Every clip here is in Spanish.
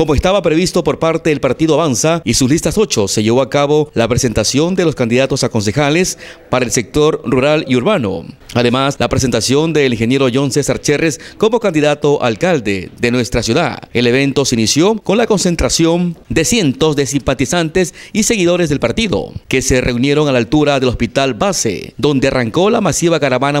Como estaba previsto por parte del Partido Avanza y sus listas 8, se llevó a cabo la presentación de los candidatos a concejales para el sector rural y urbano. Además, la presentación del ingeniero John César Cherres como candidato a alcalde de nuestra ciudad. El evento se inició con la concentración de cientos de simpatizantes y seguidores del partido, que se reunieron a la altura del hospital base, donde arrancó la masiva caravana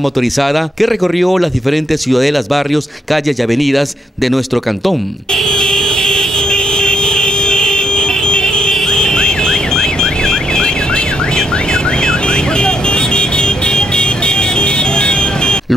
motorizada que recorrió las diferentes ciudadelas, barrios, calles y avenidas de nuestro cantón.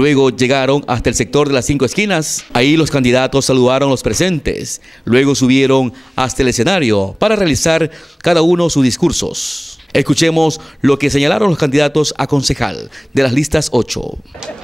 Luego llegaron hasta el sector de las cinco esquinas. Ahí los candidatos saludaron a los presentes. Luego subieron hasta el escenario para realizar cada uno sus discursos. Escuchemos lo que señalaron los candidatos a concejal de las listas 8.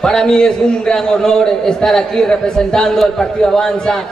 Para mí es un gran honor estar aquí representando al Partido Avanza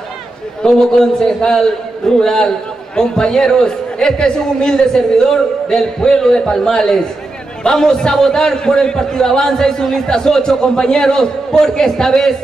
como concejal rural. Compañeros, este es un humilde servidor del pueblo de Palmales. Vamos a votar por el Partido Avanza y sus listas 8, compañeros, porque esta vez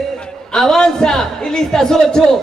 Avanza y listas 8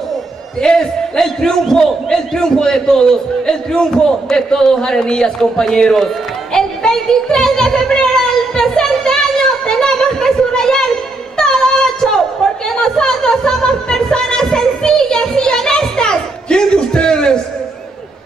es el triunfo, el triunfo de todos, el triunfo de todos Arenillas, compañeros. El 23 de febrero del presente año tenemos que subrayar todo 8, porque nosotros somos personas sencillas y honestas. ¿Quién de ustedes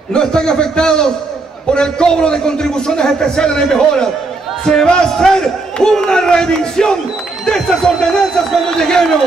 no están afectados por el cobro de contribuciones especiales de mejora? Se va a hacer una revisión de estas ordenanzas cuando lleguemos.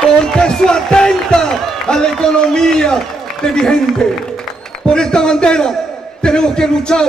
Porque eso atenta a la economía de mi gente. Por esta bandera tenemos que luchar,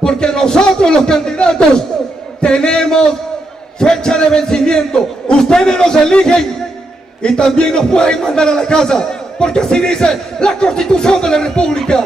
porque nosotros los candidatos tenemos fecha de vencimiento. Ustedes nos eligen y también nos pueden mandar a la casa, porque así dice la Constitución de la República.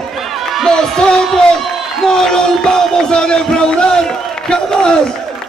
Nosotros no nos vamos a defraudar jamás,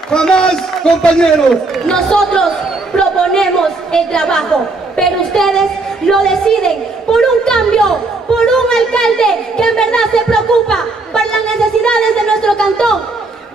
jamás, compañeros. Nosotros proponemos el trabajo, pero ustedes lo deciden por un cambio, por un alcalde que en verdad se preocupa por las necesidades de nuestro cantón.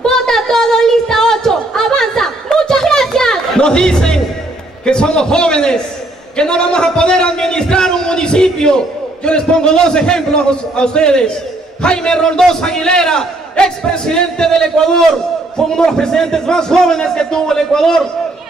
Vota todo, lista 8, avanza. Muchas gracias. Nos dicen que somos jóvenes, que no vamos a poder administrar un municipio. Yo les pongo dos ejemplos a ustedes. Jaime Roldós Aguilera, expresidente del Ecuador, fue uno de los presidentes más jóvenes que tuvo el Ecuador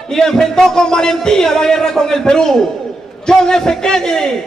y enfrentó con valentía la guerra con el Perú. John F. Kennedy,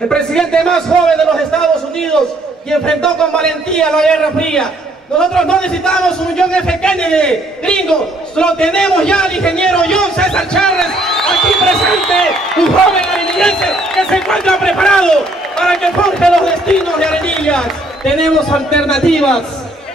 el presidente más joven de los Estados Unidos y enfrentó con valentía la Guerra Fría. Nosotros no necesitamos un John F. Kennedy, gringo, lo tenemos ya el ingeniero John César Charles, aquí presente, un joven arenillense que se encuentra preparado para que forje los destinos de Arenillas. Tenemos alternativas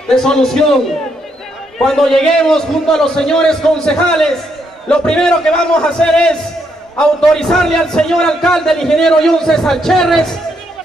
de solución. Cuando lleguemos junto a los señores concejales, lo primero que vamos a hacer es autorizarle al señor alcalde, el ingeniero John César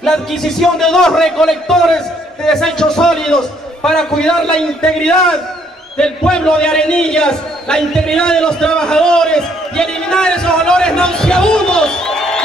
la adquisición de dos recolectores de desechos sólidos para cuidar la integridad del pueblo de Arenillas, la integridad de los trabajadores y eliminar esos olores nauseabundos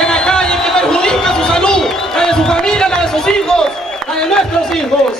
en la calle que perjudican su salud, la de su familia, la de sus hijos, de nuestros hijos.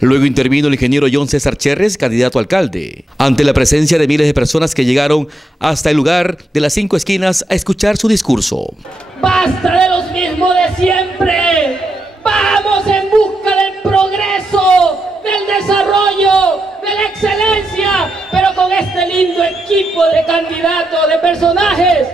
Luego intervino el ingeniero John César Cherres, candidato a alcalde, ante la presencia de miles de personas que llegaron hasta el lugar de las cinco esquinas a escuchar su discurso. Basta de los mismos de siempre. Vamos en busca del progreso, del desarrollo, de la excelencia, pero con este lindo equipo de candidatos, de personajes.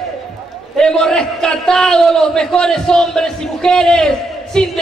Hemos rescatado los mejores hombres y mujeres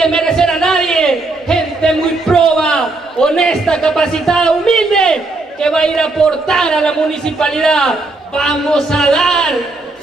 sin desmerecer a nadie. Gente muy proba, honesta, capacitada, humilde, que va a ir a aportar a la municipalidad. Vamos a dar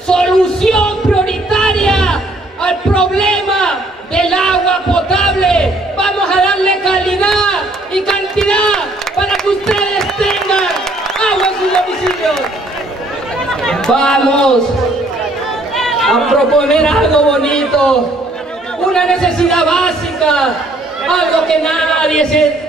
solución prioritaria al problema del agua potable. Vamos a darle calidad y cantidad para que ustedes tengan agua en sus domicilios. Vamos a proponer algo bonito, una necesidad básica, algo que nadie se,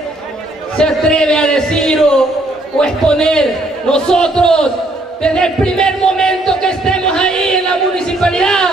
se atreve a decir o, exponer. Nosotros, desde el primer momento que estemos ahí en la municipalidad,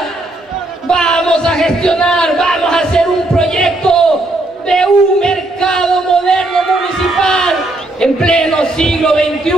vamos a gestionar, vamos a hacer un proyecto de un mercado moderno municipal. En pleno siglo XXI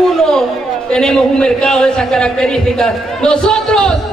tenemos un mercado de esas características. Nosotros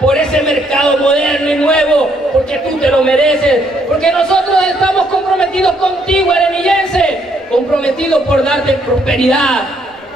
por ese mercado moderno y nuevo, porque tú te lo mereces, porque nosotros estamos comprometidos contigo, arenillense, comprometidos por darte prosperidad,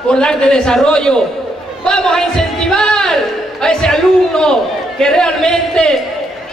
por darte desarrollo. Vamos a incentivar a ese alumno que realmente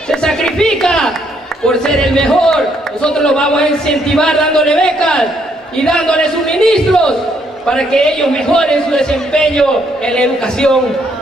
se sacrifica por ser el mejor. Nosotros lo vamos a incentivar dándole becas y dándole suministros para que ellos mejoren su desempeño en la educación.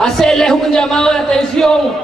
Hacerles un llamado de atención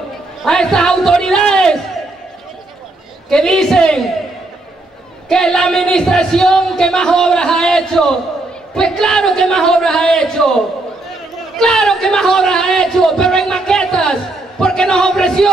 a estas autoridades que dicen que es la administración que más obras ha hecho. Pues claro que más obras ha hecho. Claro que más obras ha hecho, pero en maquetas, porque nos ofreció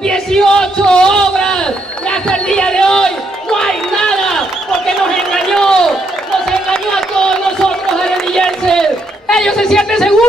18 obras y hasta el día de hoy no hay nada, porque nos engañó, nos engañó a todos nosotros arenillenses. Ellos se sienten seguros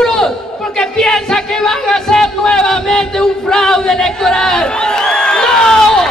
piensan que van a hacer nuevamente un fraude electoral. ¡No!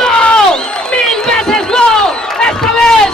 ¡No! ¡Mil veces no! ¡Esta vez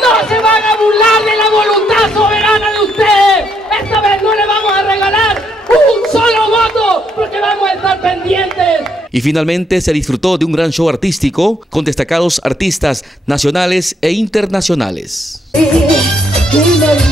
no se van a burlar de la voluntad soberana de ustedes! ¡Esta vez no le vamos a regalar un solo voto porque vamos a estar pendientes! Y finalmente se disfrutó de un gran show artístico con destacados artistas nacionales e internacionales. Estás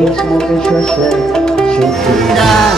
lo mismo que yo estoy sufriendo. Ya,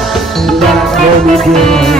ya,